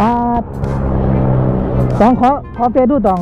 ตาดตองขอขอเฟซดูตอง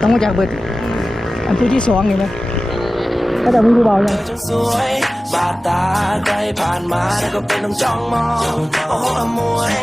ต้องมาจากเบิด อันที่ที่สองเห็นไหมก็จะมีผู้เบายังสวยบาดตาใครผ่านมาแล้วก็เป็นต้องจ้องมองโอ้โหอมวย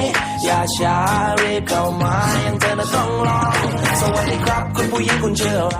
อย่าช้ารีบเข้ามายังเธอน่ะต้องลองสวัสดีครับ คุณผู้หญิงคุณชื่ออะไร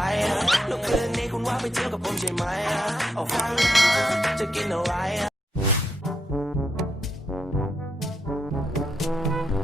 ว่าไปเที่ยวกับผมใช่ไหมเอาฟังนะจะกินอะไร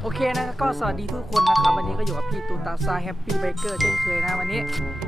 โอเคนะก็สวัสดีทุกคนนะครับวันนี้ก็อยู่กับพี่ตูตาซาแฮปปี้ไบเกอร์เช่นเคยนะวันนี้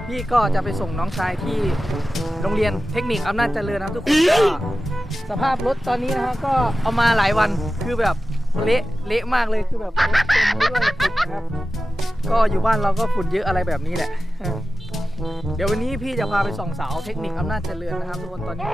พี่ก็จะไปส่งน้องชายที่โรงเรียนเทคนิคอำนาจเจริญนะครับทุกคนก็สภาพรถตอนนี้นะก็เอามาหลายวันคือแบบเละเละมากเลยคือแบบรถเต็มไปด้วยฝุ่นนะครับ ก็อยู่บ้านเราก็ฝุ่นเยอะอะไรแบบนี้แหละ เดี๋ยววันนี้พี่จะพาไปส่องสาวเทคนิคอำนาจเจริญนะครับทุกคนตอนนี้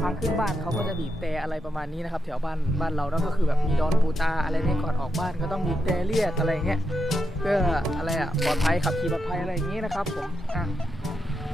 ทางขึ้นบ้านเขาก็จะบีบแต่อะไรประมาณนี้นะครับแถวบ้านบ้านเราเนาะก็คือแบบมีดอนปูตาอะไรเนี่ก่อนออกบ้านก็ต้องบีบแต่เรียกอะไรอย่างเงี้ยเพื่ออะไรอะปลอดภัยขับขี่ปลอดภัยอะไรอย่างงี้นะครับผมอะ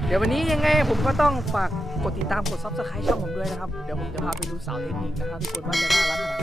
เดี๋ยววันนี้ยังไงผมก็ต้องฝากกดติดตามกดซับสไครต์ช่องผมด้วยนะครับ เดี๋ยวผมจะพาไปดูสาวเทคนิคนะครับทุกคนว่าจะน่ารักขนาดไหน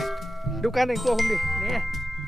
ดูการแต่งตัวผมดินี่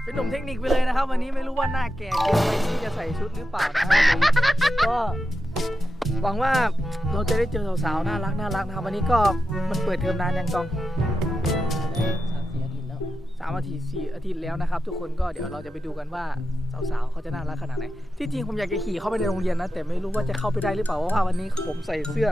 เป็นหนุ่มเทคนิคไปเลยนะครับ วันนี้ไม่รู้ว่าหน้าแก่เกินไปที่จะใส่ชุดหรือเปล่านะครับผมก็หวังว่าเราจะได้เจอสาวๆน่ารักน่ารักนะครับวันนี้ก็มันเปิดเทอมนานยังตองสามอาทิตย์สี่อาทิตย์แล้วนะครับ ทุกคนก็เดี๋ยวเราจะไปดูกันว่าสาวๆเขาจะน่ารักขนาดไหนที่จริงผมอยากจะขี่เข้าไปในโรงเรียนนะ แต่ไม่รู้ว่าจะเข้าไปได้หรือเปล่าเพราะว่าวันนี้ผมใส่เสื้อ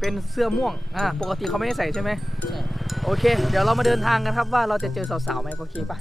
เป็นเสื้อม่วงอ่าปกติเขาไม่ได้ใส่ใช่ไหมใช่โอเค เดี๋ยวเรามาเดินทางกันครับว่าเราจะเจอสาวๆไหมโอเคปะ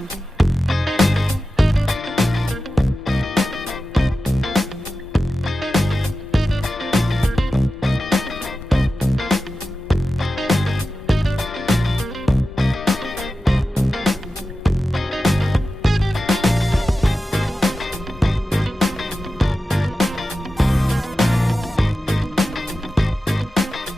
Mm-hmm.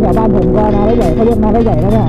แถวบ้านผมก็นาไร่ใหญ่เขาเรียกนาไร่ใหญ่แล้วเนี่ย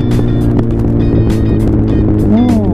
อืม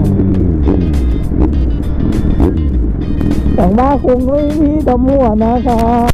แต่ว่าคงไม่มีตำรวจนะครับ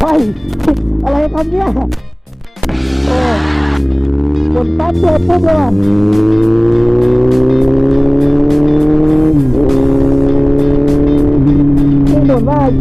ไปอะไรครับเนี่ยกดปั๊บเดียวปุ๊บเลย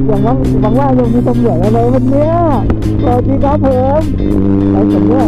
อย่างว่าหวังว่ายังมีตำรวจอะไรวันเนี้ยสวัสดีครับผมไปผมด้วย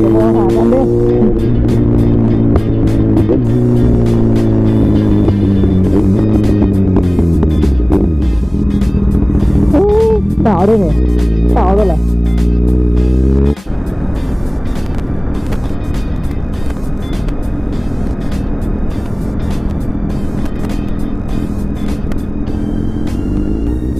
จะมาหากันดิเฮ้ยหนาวด้วยนี่หนาวด้วยเหรอ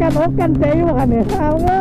กันอกกันใจว่ะเนี่ยเอาเงี้ย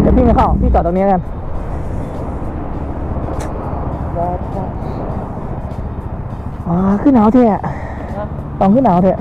เดี๋ยวพี่ไม่เข้า พี่จอดตรงนี้กันอ๋อขึ้นหนาวเถอะต้องขึ้นหนาวเถอะ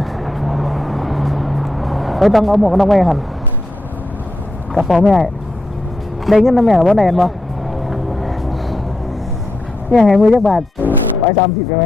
เออต้องเอาหมวกกันน็อกไว้ครับกระเป๋าไม่ได้ได้เงินน้ำแม่หรือว่าได้กันบ่ เนี่ยให้มือจักบาทร้อยสามสิบใช่ไหม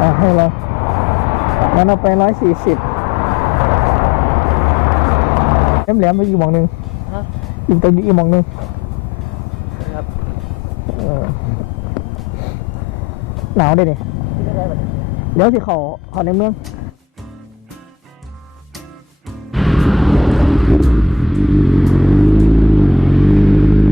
อะให้เรางั้นเอาไปร้อยสี่สิบแหลมๆไปอีกหมองหนึ่งอีกตรงนี้อีกหมองหนึ่งเออหนาวเลยนี่เดี๋ยวสิเขาเขาในเมือง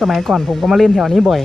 สมัยก่อนผมก็มาเล่นแถวนี้บ่อย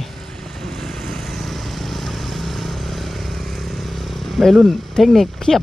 วัยรุ่นเทคนิคเพียบ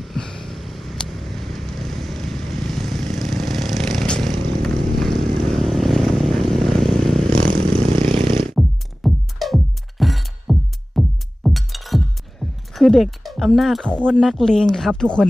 คือเด็กอำนาจโคตรนักเลงครับทุกคน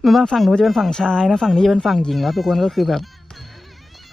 ไม่ว่าฝั่งหนูจะเป็นฝั่งชายนะ ฝั่งนี้จะเป็นฝั่งหญิงครับทุกคนก็คือแบบ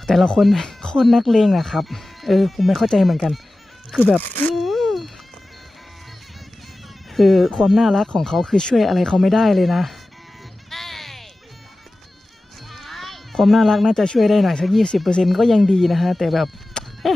แต่ละคนโคตรนักเลงนะครับ เออ ผมไม่เข้าใจเหมือนกัน คือแบบคือความน่ารักของเขาคือช่วยอะไรเขาไม่ได้เลยนะ ความน่ารักน่าจะช่วยได้หน่อยสักยี่สิบเปอร์เซ็นก็ยังดีนะฮะ แต่แบบเอ้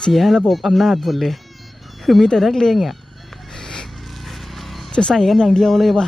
เสียระบบอำนาจหมดเลย คือมีแต่นักเลงอะจะใส่กันอย่างเดียวเลยวะ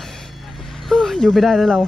อยอยู่ไม่ได้แล้วเรา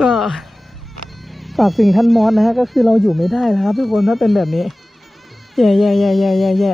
ก็ ฝากถึงท่านมอสนะฮะก็คือเราอยู่ไม่ได้นะครับ ทุกคนถ้าเป็นแบบนี้แย่แย่แย่แย่แย่แย่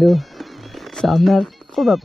ดูสามนัดก็แบบ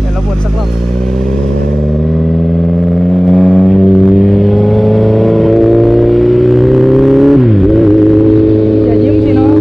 เดี๋ยวเราวนสักรอบ อย่ายิ้มสิน้อง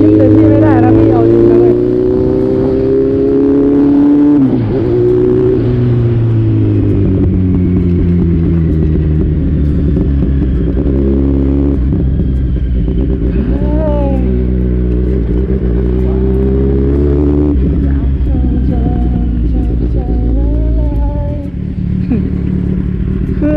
ยิ้มแต่พี่ไม่ได้นะพี่เอาจริงนะเว้ย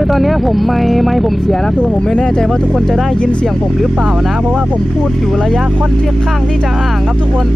คือตอนนี้ผมไม่ไม่ผมเสียนะทุกคนผมไม่แน่ใจว่าทุกคนจะได้ยินเสียงผมหรือเปล่านะ เพราะว่าผมพูดอยู่ระยะค่อนเทียบข้างที่จะอ่างครับทุกคน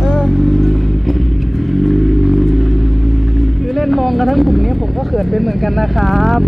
เออคือเล่นมองกันทั้งกลุ่มนี้ผมก็เขินเป็นเหมือนกันนะครับ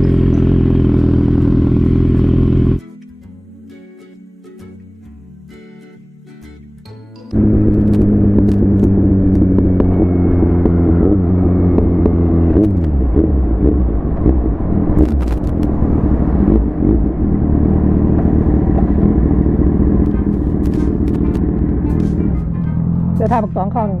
บักสองข้าหนึ่ง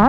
ฮะ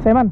ใช่มัน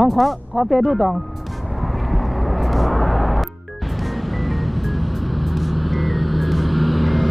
องขอขอเฟซดูตอง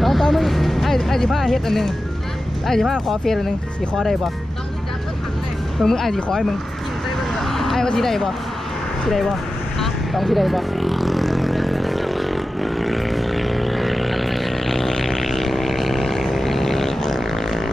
ตองตองมึงไอ้ไอ้สิผ้าเฮ็ดอันหนึงไอ้สิผ้าขอเฟซอันหนึงสิขอได้บ่มึงมึงไอ้สิขอให้มึงไอ้ว่าสิได้บ่สิได้บ่ต้องสิได้บ่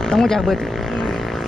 ต้องมาจากเบิด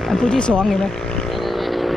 อันผู้ที่สองนี่ไหม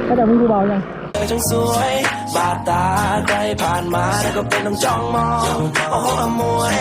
ก็จะมีผู้เบายัง อช่างสวย บาดตาใครผ่านมาแล้วก็เป็นต้องจ้องมอง โอ้โหอมวย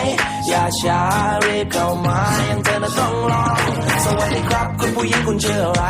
อย่าช้ารีบเข้ามายังเธอน่ะต้องลองสวัสดีครับ คุณผู้หญิงคุณชื่ออะไร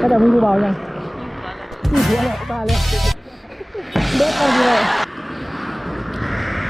ก็จะมีผู้เบายังนี่เสียเลยตายเลยเด็กอาดีเลย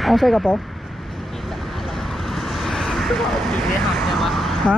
เอาใส่กระเป๋าฮะ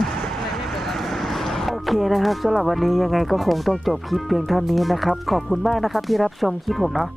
เคนะครับสำหรับวันนี้ยังไงก็คงต้องจบคลิปเพียงเท่านี้นะครับ ขอบคุณมากนะครับที่รับชมคลิปผมเนาะ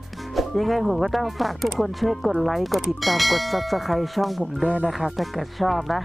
ยังไงผมก็ต้องฝากทุกคนช่วยกดไลค์กดติดตามกด subscribe ช่องผมด้วยนะครับ ถ้าเกิดชอบนะ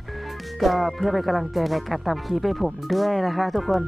ก็เพื่อเป็นกำลังใจในการทำคลิปให้ผมด้วยนะคะ ทุกคน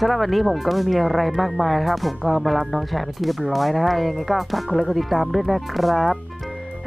สำหรับวันนี้ผมก็ไม่มีอะไรมากมายนะครับ ผมก็มารับน้องชายเป็นที่เรียบร้อยนะฮะยังไงก็ฝากกดไลค์กดติดตามด้วยนะครับ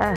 อะ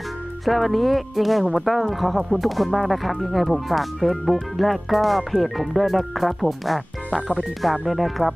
สำหรับวันนี้ยังไงผมต้องขอขอบคุณทุกคนมากนะครับ ยังไงผมฝาก Facebook และก็เพจผมด้วยนะครับ ผมอะฝากเข้าไปติดตามด้วยนะครับ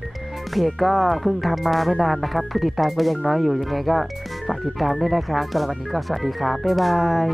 เพจก็เพิ่งทำมาไม่นานนะครับ ผู้ติดตามก็ยังน้อยอยู่ยังไงก็ฝากติดตามด้วยนะครับสำหรับวันนี้ก็สวัสดีครับบ๊ายบาย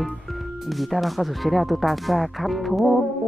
ยินดีต้อนรับเข้าสู่ช่องตุตาซาครับผม